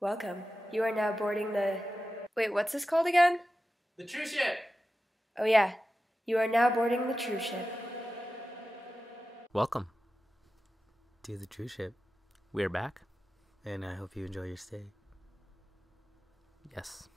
Welcome. You are now boarding the. Wait, what's this called again? The Truship. Oh, yeah. You are now boarding the Truship. Welcome. to the Truship, We're back. and I hope you enjoy your stay. Yes.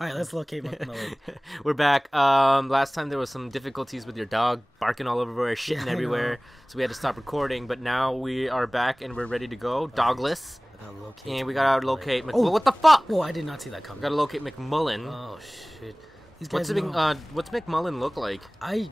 All right, let's locate McMillan. We're back. Um, last time there was some difficulties with your dog barking all over, shitting I everywhere, so we had to stop recording. But now we are back and we're ready to go, dogless, I gotta locate. And we gotta locate. Mc- Oh, what the fuck? whoa! I did not see that We coming. gotta locate McMullen. Oh shit! These what's guys the know. Mc- uh, what's McMullen look like? I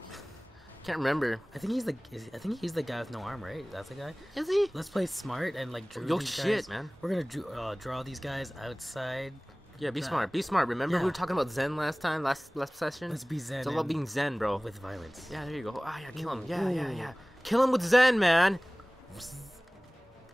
Can't remember. I think he's the I think he's the guy with no arm, right? That's the guy. Is he? Let's play smart and like draw Yo, these shit, guys. man. We're gonna draw, uh, draw these guys outside. Yeah, be Nah. smart. Be smart. Remember we were talking about Zen last time, last last session. Let's be zen. it's all about being Zen, bro. with violence. Yeah, there you go. Ah, yeah, kill him. Ooh, Yeah, yeah, yeah. Kill him with Zen, man.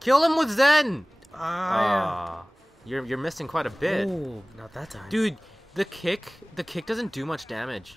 Kill him with Zen. Ah. Ah, you're you're missing quite a bit, Oh, not that time. dude. The kick, the kick doesn't do much damage.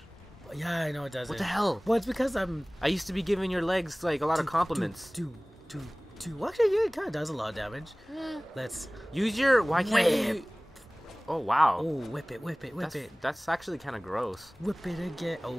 Yeah, I know it doesn't. What the hell? Well, it's because I'm. I used to be giving your legs like a lot of compliments. Do do do. do. Well, actually, yeah, it kind of does a lot of damage. Let's. Use your. Why can't Whip. you? Oh wow. Oh, whip it, whip it, whip that's it, that's actually kind of gross. whip it again. Oh.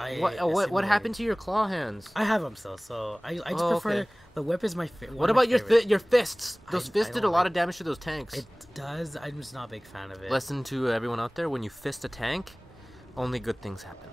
I What uh, what what happened to your claw hands? I have them still, so I, I just Oh, prefer okay. the whip is my favorite. What about your fi- your fists? Those I- I fists did a lot like- of damage to those tanks. It does. I'm just not a big fan of it. Lesson to everyone out there: when you fist a tank, only good things happen.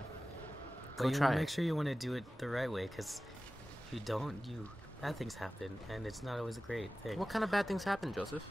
but you try make sure you want to do it the right way, because if you don't, you bad things happen, and it's not always a great thing. What kind of bad things happen, Joseph?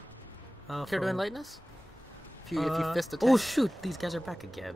Uh, Care to from- enlighten us? If you if you uh, fist a tank. Oh shoot! These guys are back again.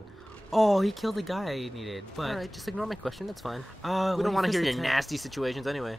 Oh, he killed the guy I needed, but All right, just ignore my question. That's fine. uh, we don't want to hear your tank- nasty situations anyway.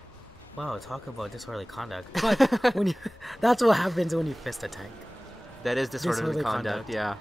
Wow, talk about disorderly conduct. But when you, that's what happens when you fist a tank. That is disorderly, Disorderly conduct. conduct. Yeah.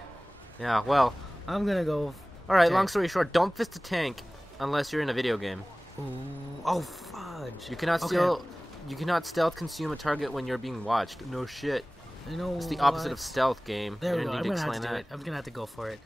Yeah. Well. I'm gonna go. All right. Okay. Long story short, don't fist a tank unless you're in a video game. Ooh, oh fudge! You cannot Okay, steal. You cannot stealth consume a target when you're being watched. No shit. You know It's the opposite what? of stealth game. There we go. I'm gonna have to do that. it. I'm gonna have to go for it.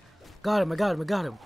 I got him! I got him! I got him!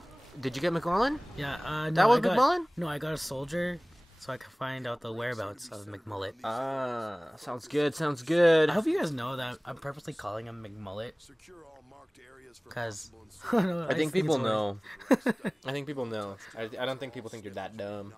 Did you get McMullen? Yeah. Uh, no, That was I got, McMullen? No, I got a soldier, so I can find out the whereabouts of McMullet. Ah, sounds good. Sounds good. I hope you guys know that I'm purposely calling him McMullet Secure all marked areas for because possible I think people it's know. I think people know. I, I don't think people think you're that dumb.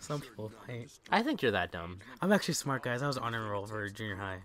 Some people might. I think you're that dumb. I'm actually smart, guys. I was on and roll for junior high.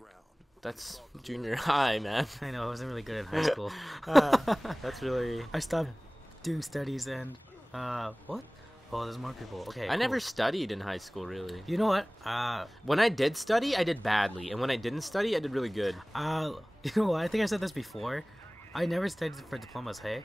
That's junior high, man. I know I wasn't really good in high school. That's really. I stopped doing studies and uh, what? Oh, there's more people. Okay. I never studied in high school, really. You know what? Uh, When I did study, I did badly, and when I didn't study, I did really good. uh, you know what? I think I said this before. I never studied for diplomas. Hey.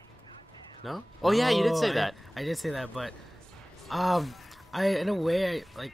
No? Oh yeah, you did say I- that. I, did say that, but um, I in a way I like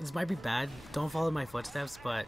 this might be bad. Don't follow my footsteps, but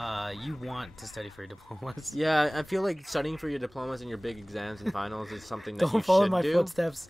uh, you want to study for your diplomas. Yeah, I feel like studying for your diplomas and your big exams and finals is something that you Don't follow my do. footsteps.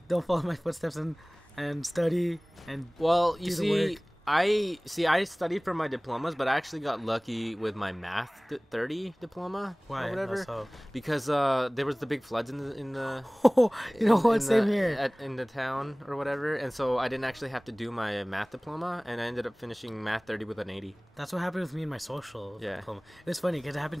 Don't follow my footsteps and and study and Well, you do the see, work. I see. I studied for my diplomas, but I actually got lucky with my math th- thirty diploma why or whatever So, because uh, there was the big floods in the in the oh, you know what? Same the- here. At, in the town or whatever, and so I didn't actually have to do my math diploma, and I ended up finishing math 30 with an 80. That's what happened with me in my social Yeah. diploma. It was funny because it happened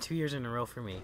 two years in a row for me.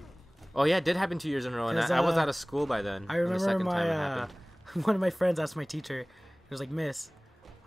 Oh yeah, it did happen two years in a row, and I, I was uh, out of school by then. I the remember second my uh, one of my friends asked my teacher. He was like, "Miss,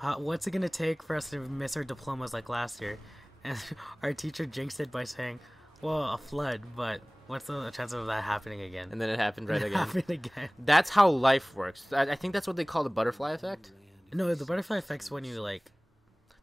how, what's it gonna take for us to miss our diplomas like last year?" And our teacher jinxed it by saying, "Well, a flood, but what's the chance of that happening again?" and then it happened right It again. happened again. That's how life works. I, I think that's what they call the butterfly effect. No, the butterfly effect's when you like.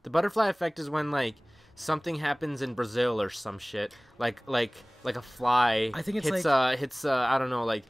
The butterfly effect is when like something happens in Brazil or some shit, like like like a fly I think it's hits uh hits uh I don't know like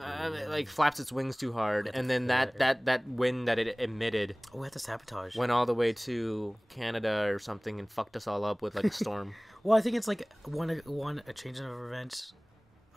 uh, like flaps its wings too hard, and then that that that wind that it emitted Oh, we have to sabotage. went all the way to Canada or something and fucked us all up with like a storm. Well, I think it's like one one a change of events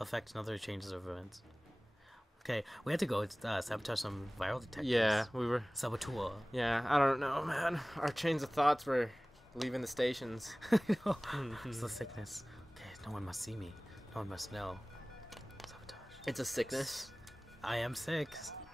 affects another changes of events. Okay, we have to go uh, sabotage some viral detectors. yeah, we were. Saboteur. Yeah, I don't know, man. Our chains of thoughts were leaving the stations. No, it's the sickness. Okay, no one must see me. No one must know. It's a sickness. I am sick.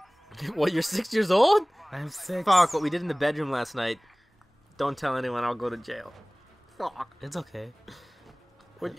what? You're six years old? I am sick. Fuck! What we did in the bedroom last night. Don't tell anyone. I'll go to jail. Fuck. It's okay. What?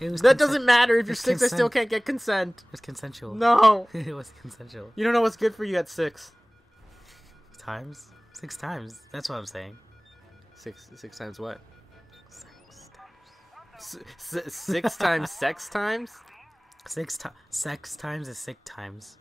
That doesn't matter. If you're it's six, I still can't get consent. It was consensual. No. it was consensual. You don't know what's good for you at six. Times six times. That's what I'm saying. Six six times what? Six times. s- six times sex times? Six times. Sex times is six times.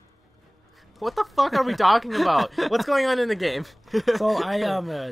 What the fuck are we talking about? What's going on in the game? So I um, uh,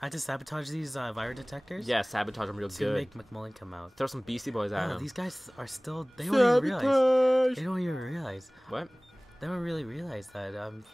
I had to sabotage these uh, virus detectors. Yeah, sabotage them real To good. make McMullen come out. Throw some Beastie Boys at Oh, him. these guys are still. They don't even realize. They don't even realize. What? They don't really realize that. Um,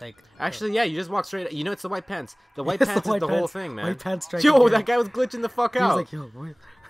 like. Actually, yeah, you just walk straight. You know, it's the white pants. The white It's the pants is white the whole thing, man. White pants Yo, that guy was glitching the fuck out. He was like, yo,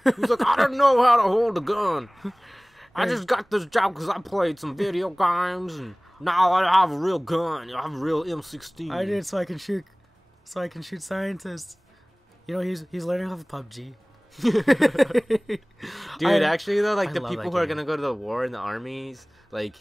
what? He's like, I don't know how to hold a gun. I just got this job because I played some video games, and now I have a real gun. I have a real M16. I did so I can shoot, so I can shoot scientists. You know, he's he's learning off of PUBG. Dude, I- actually though, like I the people who are gonna go to the war in the armies, like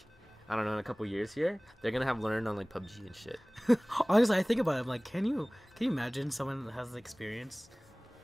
I don't know, in a couple years here, they're gonna have learned on like PUBG and shit. Honestly, I think about it. I'm like, can you can you imagine someone that has the experience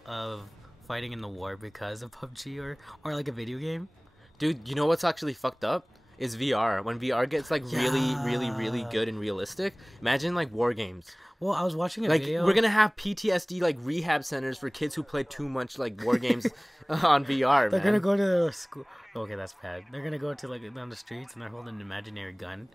of fighting in the war because of PUBG or or like a video game? Dude, you know what's actually fucked up? Is VR. When VR gets like really, really, really good and realistic, imagine like war games. Well, I was watching a Like video. we're gonna have PTSD like rehab centers for kids who play too much like war games on VR. They're man. gonna go to school. Okay, that's bad. They're gonna go to like down the streets and they're holding an imaginary gun.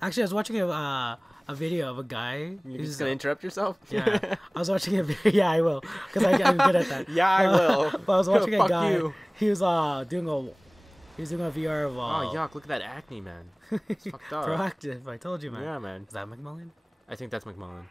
Actually, I was watching a uh, a video of a guy. You're just gonna interrupt yourself? Yeah, I was watching a video. Yeah, I will, because I'm good at that. Yeah, I will. but I was watching a guy. you. He was uh doing a he was doing a VR of uh, Oh yuck! Look at that acne, man. It's fucked up. Proactiv. I told you, man. Yeah, man. Is that McMullen? I think that's McMullen.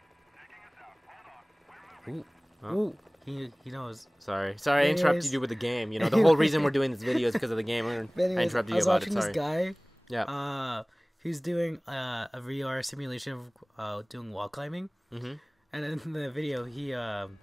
Ooh, Huh? ooh, he he knows. Sorry, sorry, I interrupted you with the game. You know, the whole reason we're doing this video is because of the game. Anyways, I interrupted I you was about watching it. this guy. Yeah. Uh, he's doing uh, a VR simulation of uh doing wall climbing. mm-hmm. And in the video, he um,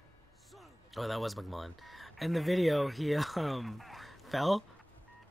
oh, that was McMullen. In the video, he um, fell,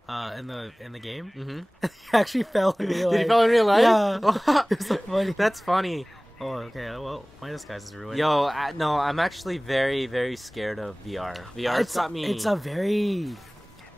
uh, in the in the game. Mm-hmm. he actually fell in real life. Did he fall in real life? Yeah. It's so funny. That's funny. Oh, okay. Well, my disguise is ruined. Yo, I, no, I'm actually very, very scared of VR. VR it's got me. It's a very,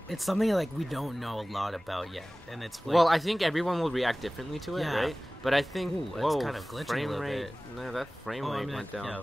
it's something like we don't know a lot about yet, and it's like, well, I think everyone will react differently to it, Yeah. right? But I think Ooh, it's whoa, kind of glitching a frame little rate. bit. No, that frame oh, I rate mean, went down. yeah,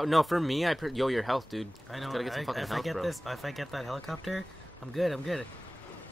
Uh, no, for me, I per- yo your health, dude. I know. Gotta get some I- fucking if I get bro. this, if I get that helicopter, I'm good. I'm good.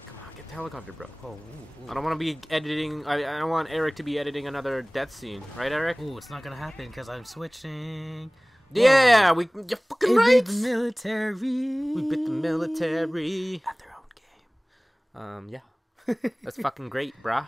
Come on, get the helicopter, bro. Oh, ooh, I don't want to be editing. I, I don't want Eric to be editing another death scene, right, Eric? ooh, it's not gonna happen because I'm switching. Yeah, we. You're fucking right. beat the military. We beat the military. At their own game. Um, yeah, that's fucking great, brah.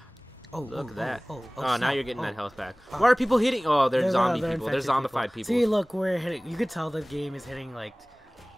Oh, Look oh, at that. Oh, oh, Oh, oh, now you're getting Oh. that health back. Fuck. Why are people hitting? Oh, they're, They're, zombie they're people. They're zombified people. See, look, we're hitting. You could tell the game is hitting like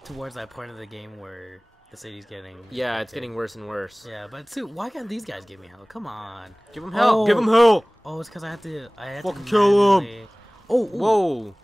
towards that point of the game where the city's getting. yeah, it's getting worse and worse. Yeah, but see, why can't these guys give me hell? Come on. Give them hell. Give them hell. Oh, it's because I have to. I have Fucking to kill manually- Oh, ooh, Whoa.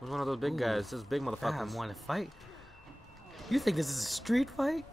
There's one of those big Ooh. guys. Those big Bam, motherfuckers. want to fight? You think this is a street fight?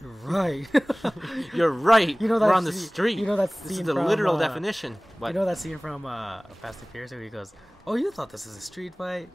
You're right. You're right. You know We're that on the street. you know that This is the from, literal uh, definition. What? you know that scene from uh, Fast and Furious where he goes, "Oh, you thought this is a street fight?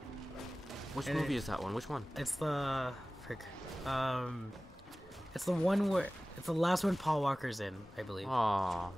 Which and movie it- is that one? Which one? It's the frick. Um, it's the one where it's the last one Paul Walker's in, I believe. Aw.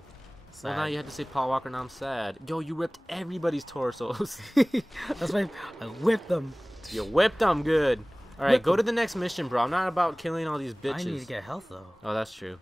Sad. Well, now you had to say Paul Walker. Now I'm sad. Yo, you ripped everybody's torsos. That's why I whipped them. you whipped them good. All right, Whip go 'em. to the next mission, bro. I'm not about killing all these bitches. I need to get health though. Oh, that's true.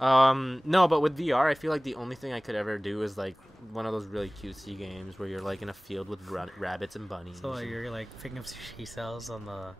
Um, no, but with VR, I feel like the only thing I could ever do is like one of those really cutesy games where you're like in a field with rabbits and bunnies. So and you're like picking up she cells on the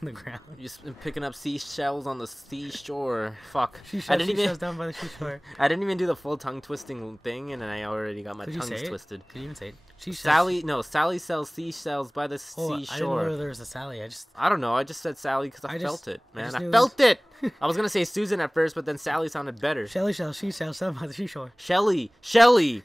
on the ground. just picking up seashells on the seashore. Fuck. She I didn't she even. down by the seashore. I didn't even do the full tongue twisting thing, and I already got my Could tongues twisted. Could you even say it? She shells- Sally, no, Sally sells seashells by the Oh, I didn't seashore. know there was a Sally. I just I don't know. I just said Sally because I, I felt just- it, man. just I, knew it felt it. I was gonna say Susan at first, but then Sally sounded better. Shelly shells, she shells down by the seashore. Shelly, Shelly.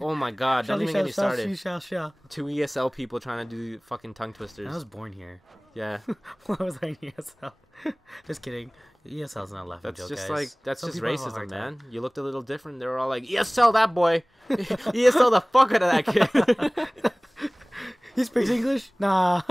Oh my God! Don't even get me started. she shell shell. Two ESL people trying to do fucking tongue twisters. I was born here. Yeah, Why was I in ESL? just kidding. ESL's not a laughing that's joke, just guys. like that's Some just people have a racism, man. You looked a little different. They were all like, ESL that boy, ESL the fuck out of that kid. He speaks English? Nah.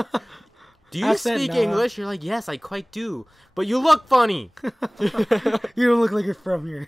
Do you Accent, speak nah. English? You're like, yes, I quite do. But you look funny. You don't look like you're from here.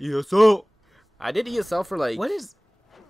ESL. I did ESL for like what is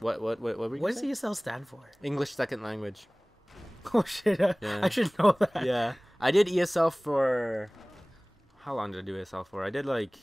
what what what what were you what does? ESL stand for? English second language. Oh shit! I, Yeah. I should know that. Yeah, I did ESL for how long did I do ESL for? I did like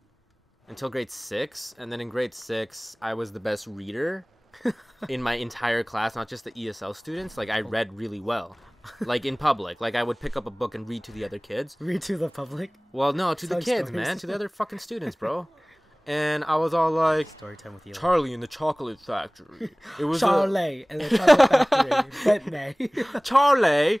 until grade six, and then in grade six, I was the best reader in my entire class, not just the ESL students. Like I oh. read really well, like in public. Like I would pick up a book and read to the other kids. Read to the public. Well, no, to the kids, stories. man, to the other fucking students, bro. And I was all like, Story time with you. Charlie in the Chocolate Factory. It was a, Charlie and the chocolate factory. Charlie.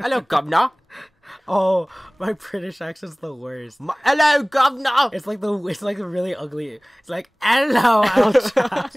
Hello, governor. oh, my British accent's the worst. M- Hello, governor. It's like the it's like really ugly. It's like hello,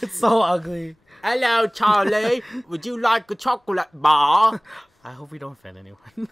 it's so ugly. Hello, Charlie. Would you like a chocolate bar? I hope we don't offend anyone.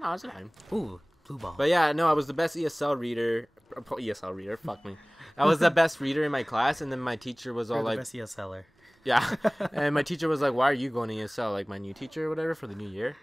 No, it's fine. Ooh, blue ball. But yeah, no, I was the best ESL reader. ESL reader, fuck me. I was the best reader in my class, and then my teacher was You're all the like, best ESLer. yeah. And my teacher was like, why are you going to ESL? Like my new teacher or whatever for the new year.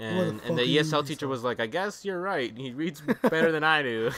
And, fuck and the ESL teacher ESL? was like, I guess you're right. He reads better than I do.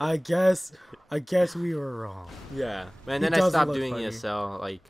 I guess I guess we were wrong. yeah. And He then I stopped doing funny. ESL. Like,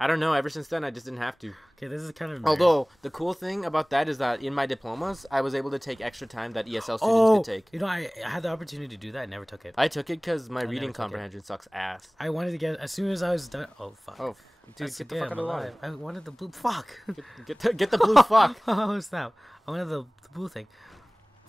I don't know. Ever since then, I just didn't have to. Okay, this is kind of Although the cool thing about that is that in my diplomas, I was able to take extra time that ESL students oh, could take. you know, I, I had the opportunity to do that. I never took it. I took it because my never reading it. comprehension sucks ass. I wanted to get as soon as I was done. Oh fuck. Oh, dude, That's get the okay, fuck out of alive. I wanted the blue. Fuck. Get, get, the, get the blue fuck. oh snap! I wanted the, the blue thing.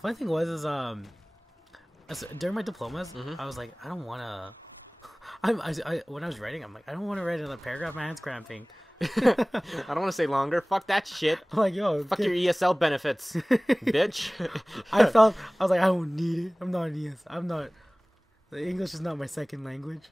Funny thing was is um, during my diplomas, Mm-hmm. I was like, I don't want to. I'm I, I when I was writing, I'm like, I don't want to write another paragraph. My hands cramping. I don't want to say longer. Fuck that shit. I'm like, yo, Fuck kid- your ESL benefits, bitch. I felt I was like, I don't need it. I'm not an ESL. I'm not. The English is not my second language.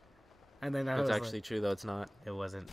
And then I That's actually like, true though. It's not. it wasn't.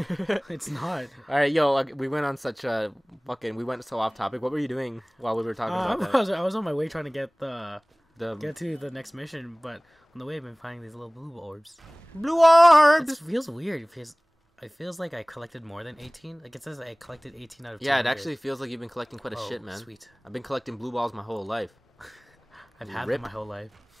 It's not. All right, yo, like, we went on such a fucking. We went so off topic. What were you doing while we were talking Uh, about I was I was on my way trying to get the that? The get to the next mission, but on the way I've been finding these little blue orbs. blue orbs. It feels weird because it feels like I collected more than 18. Like it says I collected 18 out of. Yeah, it actually feels like you've been collecting quite a Oh, shit, man. Sweet. I've been collecting blue balls my whole life. I've had Rip. them my whole life.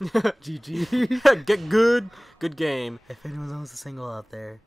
GG. Get good, good game. if anyone else is single out there,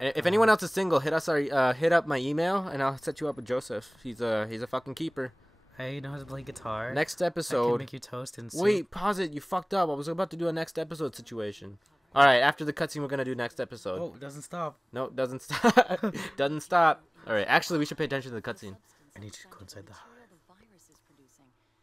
If anyone else is single, hit us our uh, hit up my email and I'll set you up with Joseph. He's a he's a fucking keeper. I know how to play guitar. Next episode. I can episode. make you toast and soup. Wait, pause it. You fucked up. I was about to do a next episode situation. All right, after the cutscene, we're gonna do next episode. Oh, it doesn't stop. No, it doesn't stop. doesn't stop. All right, actually, we should pay attention to the cutscene. I need to go inside the hive.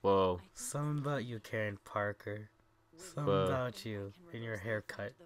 Whoa. Something about you, Karen Parker. Something Whoa. about you and your haircut.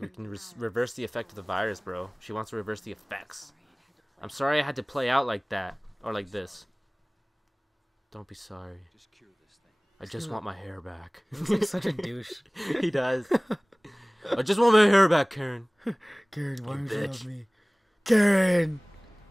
We can res- reverse the effect of the virus, bro. She wants to reverse the effects. I'm sorry I had to play out like that or like this. Don't be sorry. Just cure this thing. I just want my hair back. He's like such a douche. he does. I just want my hair back, Karen. Karen, why don't you bitch. love me? Karen!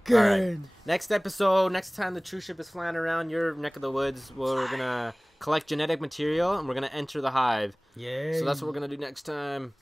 Karen! Next episode, next time the Truship is flying around your neck of the woods, we're gonna collect genetic material and we're gonna enter the hive. Yay! So that's what we're gonna do next time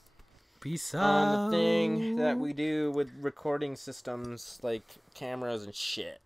Peace out. on the thing that we do with recording systems like cameras and shit,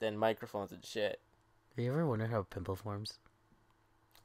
then microphones and shit. Have you ever wondered how a pimple forms?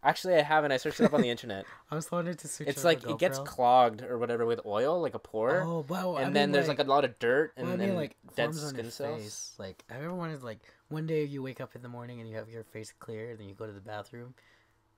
Actually, I haven't. I searched it up on the internet. I was wanting to switch. It's like it gets clogged or whatever with oil, like a pore, Oh, wow. and I then mean, there's like, a lot of dirt and, well, I mean, and like dead skin cells. face. Like I ever wanted like one day you wake up in the morning and you have your face clear, and then you go to the bathroom,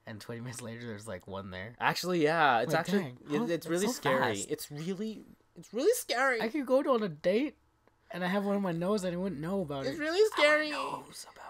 and 20 minutes later there's like one there. Actually, yeah, it's Like, actually dang, it- it's really so scary. fast. It's really it's really scary. I could go to on a date, and I have one on my nose and I wouldn't know about It's it. It's really scary. knows about it.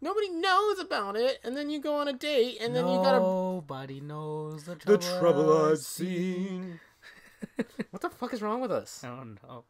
Nobody knows about it, and then you go on a date, and then you gotta Nobody knows the the trouble, trouble I've I've seen. what the fuck is wrong with us? I don't know.